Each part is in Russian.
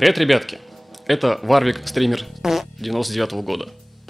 Привет, ребятки! Это Варвик стример 99 -го года.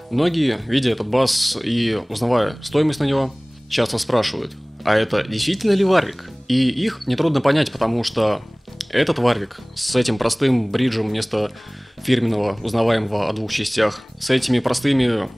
Многие, видя этот бас и узнавая стоимость на него, часто спрашивают, а это действительно ли Варвик? И их нетрудно понять, потому что этот Варвик с этим простым бриджем вместо фирменного, узнаваемого о двух частях, с этими простыми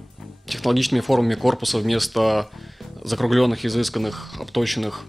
технологичными формами корпуса вместо закругленных, изысканных, обточенных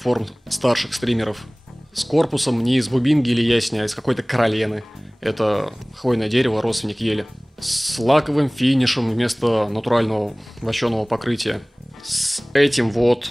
форм старших стримеров, с корпусом не из бубинги или ясня, а из какой-то королены. Это хвойное дерево, родственник ели. С лаковым финишем вместо натурального вощеного покрытия. С этим вот.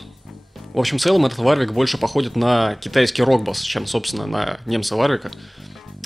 В общем, в целом этот варвик больше походит на китайский рокбас, чем, собственно, на немца варвика.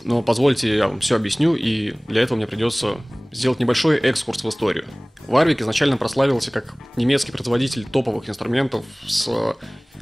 Но позвольте, я вам все объясню, и для этого мне придется сделать небольшой экскурс в историю. Варвик изначально прославился как немецкий производитель топовых инструментов с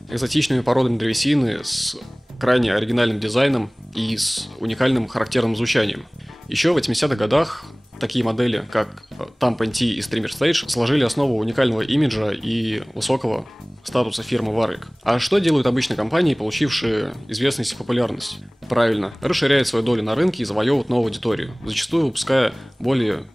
экзотичными породами древесины, с крайне оригинальным дизайном и с уникальным характерным звучанием. Еще в 80-х годах такие модели, как Tamp NT и Streamer Stage, сложили основу уникального имиджа и высокого статуса фирмы Warwick. А что делают обычные компании, получившие известность и популярность? Правильно, расширяют свою долю на рынке и завоевывают новую аудиторию, зачастую выпуская более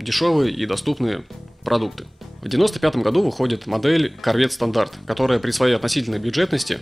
дешевые и доступные продукты. В 1995 году выходит модель Corvette Standard, которая при своей относительной бюджетности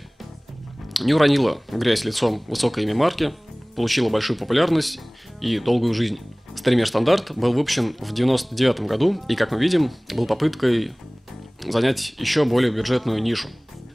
не уронила в грязь лицом высокое имя марки, получила большую популярность и долгую жизнь. Стример Стандарт был выпущен в 1999 году и, как мы видим, был попыткой занять еще более бюджетную нишу.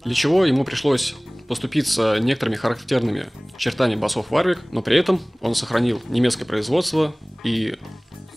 Для чего ему пришлось поступиться некоторыми характерными чертами басов Warwick, но при этом он сохранил немецкое производство и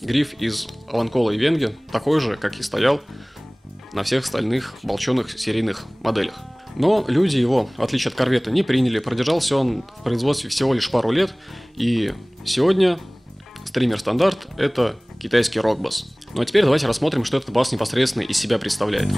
гриф из Аванкола и Венги такой же, как и стоял на всех остальных болченых серийных моделях. Но люди его, в отличие от корвета, не приняли. Продержался он в производстве всего лишь пару лет. И сегодня стример стандарт — это китайский рок-бас. Ну а теперь давайте рассмотрим, что этот бас непосредственно из себя представляет.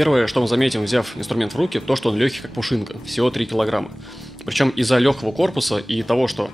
Первое, что мы заметим, взяв инструмент в руки, то, что он легкий, как пушинка, всего 3 килограмма. Причем из-за легкого корпуса и того, что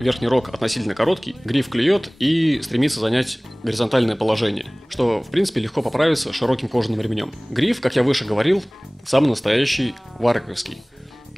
верхний рог относительно короткий, гриф клюет и стремится занять горизонтальное положение, что, в принципе, легко поправится широким кожаным ремнем. Гриф, как я выше говорил, самый настоящий варковский.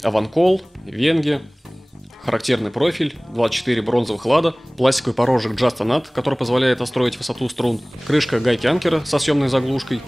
Аванкол, венги, характерный профиль, 24 бронзовых лада, пластиковый порожек Just который позволяет настроить высоту струн, крышка гайки анкера со съемной заглушкой,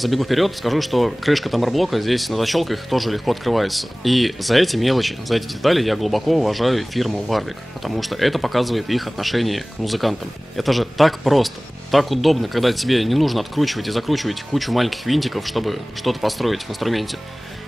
Забегу вперед, скажу, что крышка тамарблока здесь на защелках тоже легко открывается. И за эти мелочи, за эти детали я глубоко уважаю фирму Warwick, потому что это показывает их отношение к музыкантам. Это же так просто, так удобно, когда тебе не нужно откручивать и закручивать кучу маленьких винтиков, чтобы что-то построить в инструменте.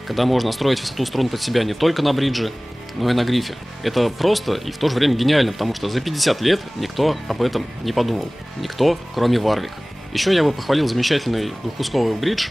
Когда можно строить высоту струн под себя не только на бридже, но и на грифе. Это просто и в то же время гениально, потому что за 50 лет никто об этом не подумал. Никто, кроме Варвика. Еще я бы похвалил замечательный двухкусковый бридж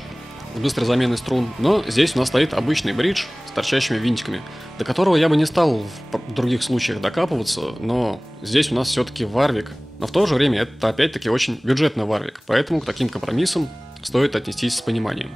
с быстрой заменой струн, но здесь у нас стоит обычный бридж с торчащими винтиками, до которого я бы не стал в других случаях докапываться, но здесь у нас все-таки варвик. Но в то же время это опять-таки очень бюджетный варвик, поэтому к таким компромиссам стоит отнестись с пониманием.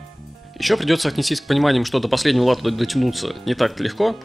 Еще придется отнестись к пониманием, что до последнего лата дотянуться не так легко,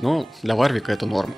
но для варвика это норма.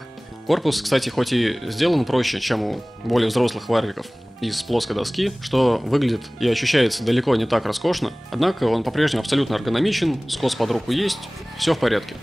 Корпус, кстати, хоть и сделан проще, чем у более взрослых варвиков, из плоской доски, что выглядит и ощущается далеко не так роскошно, однако он по-прежнему абсолютно эргономичен, скос под руку есть, все в порядке.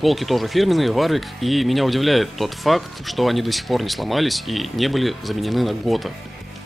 Колки тоже фирменные, Варвик, и меня удивляет тот факт, что они до сих пор не сломались и не были заменены на Гота.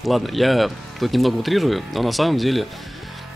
Ладно, я тут немного утрирую, но на самом деле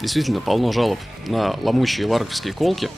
действительно полно жалоб на ломучие варвиковские колки.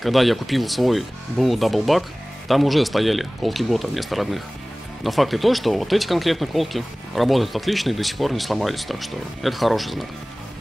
Когда я купил свой Бу Bug, там уже стояли колки Гота вместо родных. Но факт и то, что вот эти конкретно колки работают отлично и до сих пор не сломались, так что это хороший знак.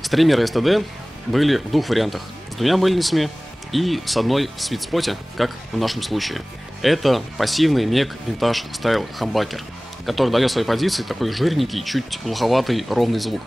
Стримеры STD были в двух вариантах. С двумя мыльницами и с одной в свитспоте, как в нашем случае. Это пассивный мег винтаж стайл хамбакер, который дает своей позиции такой жирненький, чуть глуховатый ровный звук.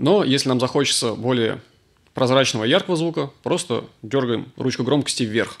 Но если нам захочется более прозрачного яркого звука, просто дергаем ручку громкости вверх.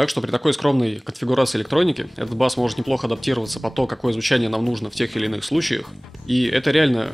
Так что при такой скромной конфигурации электроники этот бас может неплохо адаптироваться по то, какое звучание нам нужно в тех или иных случаях. И это реально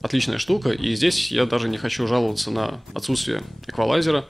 отличная штука, и здесь я даже не хочу жаловаться на отсутствие эквалайзера,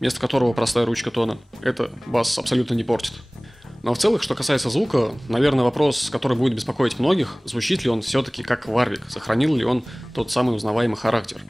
вместо которого простая ручка тона. Это бас абсолютно не портит. Но в целом, что касается звука, наверное, вопрос, который будет беспокоить многих, звучит ли он все-таки как Варвик, сохранил ли он тот самый узнаваемый характер.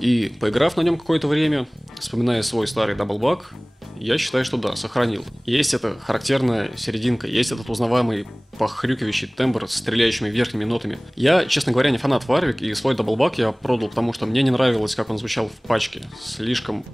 И поиграв на нем какое-то время, вспоминая свой старый Double Buck, я считаю, что да, сохранил. Есть эта характерная серединка, есть этот узнаваемый похрюкивающий тембр с стреляющими верхними нотами. Я, честно говоря, не фанат Warwick, и свой Double Buck я продал, потому что мне не нравилось, как он звучал в пачке. Слишком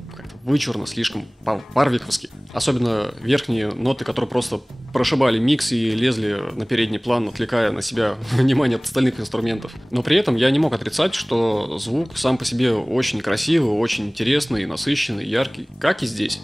вычурно, слишком варвиковски. Особенно верхние ноты, которые просто прошибали микс и лезли на передний план, отвлекая на себя внимание от остальных инструментов. Но при этом я не мог отрицать, что звук сам по себе очень красивый, очень интересный, насыщенный, яркий, как и здесь.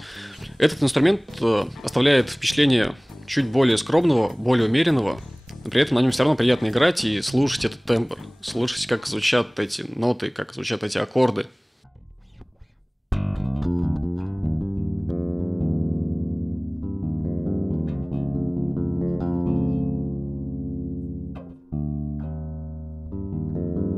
Этот инструмент э, оставляет впечатление чуть более скромного, более умеренного, но при этом на нем все равно приятно играть и слушать этот тембр, слушать, как звучат эти ноты, как звучат эти аккорды –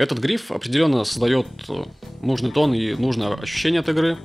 Этот гриф определенно создает э, нужный тон и нужное ощущение от игры,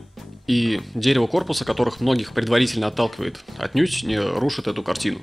и дерево корпуса, которых многих предварительно отталкивает, отнюдь не рушит эту картину.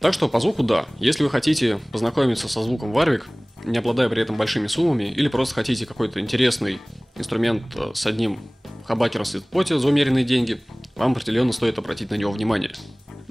Так что по звуку да, если вы хотите познакомиться со звуком Warwick, не обладая при этом большими суммами, или просто хотите какой-то интересный инструмент э, с одним хабакером в поте за умеренные деньги, вам определенно стоит обратить на него внимание.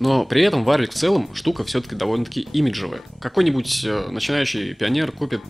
Но при этом Warwick в целом штука все-таки довольно-таки имиджевая. Какой-нибудь э, начинающий пионер купит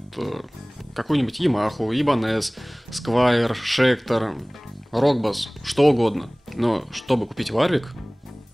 какую-нибудь Yamaha, Ibanez, Squire, Schecter, Rockbass, что угодно. Но чтобы купить Warwick,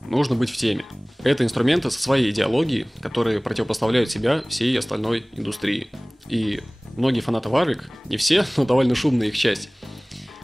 нужно быть в теме. Это инструменты со своей идеологией, которые противопоставляют себя всей остальной индустрии. И многие фанаты Warwick, не все, но довольно шумная их часть,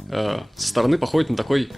э, со стороны походят на такой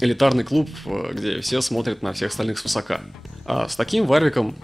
элитарный клуб, э, где все смотрят на всех остальных свысока. А с таким Варвиком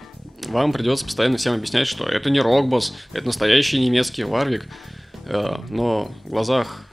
вам придется постоянно всем объяснять, что это не Рокбос, это настоящий немецкий Варвик, э, но в глазах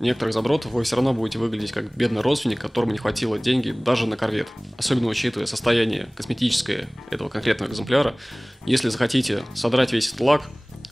некоторых задротов вы все равно будете выглядеть как бедный родственник, которому не хватило деньги даже на корвет. Особенно учитывая состояние косметическое этого конкретного экземпляра. Если захотите содрать весь этот лак,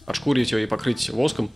отшкурить его и покрыть воском,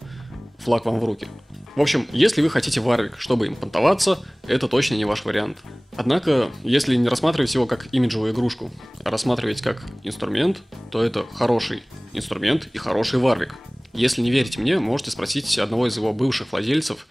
флаг вам в руки. В общем, если вы хотите Варвик, чтобы им понтоваться, это точно не ваш вариант. Однако, если не рассматривать его как имиджевую игрушку, а рассматривать как инструмент, то это хороший инструмент и хороший Варвик. Если не верите мне, можете спросить одного из его бывших владельцев,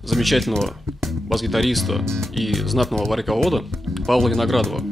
замечательного бас-гитариста и знатного вариковода Павла Виноградова.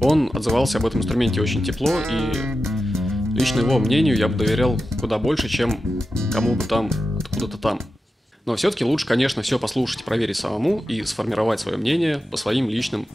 Он отзывался об этом инструменте очень тепло, и лично его мнению я бы доверял куда больше, чем кому бы там откуда-то там. Но все-таки лучше, конечно, все послушать, проверить самому и сформировать свое мнение по своим личным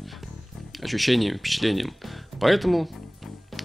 ощущениям, впечатлениям. Поэтому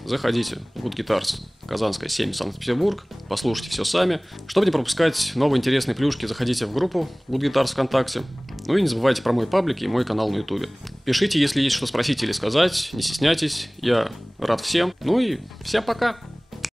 заходите в Good Guitars, Казанская 7, Санкт-Петербург, послушайте все сами. Чтобы не пропускать новые интересные плюшки, заходите в группу Good Guitars ВКонтакте. Ну и не забывайте про мой паблик и мой канал на Ютубе. Пишите, если есть что спросить или сказать, не стесняйтесь, я рад всем. Ну и всем пока!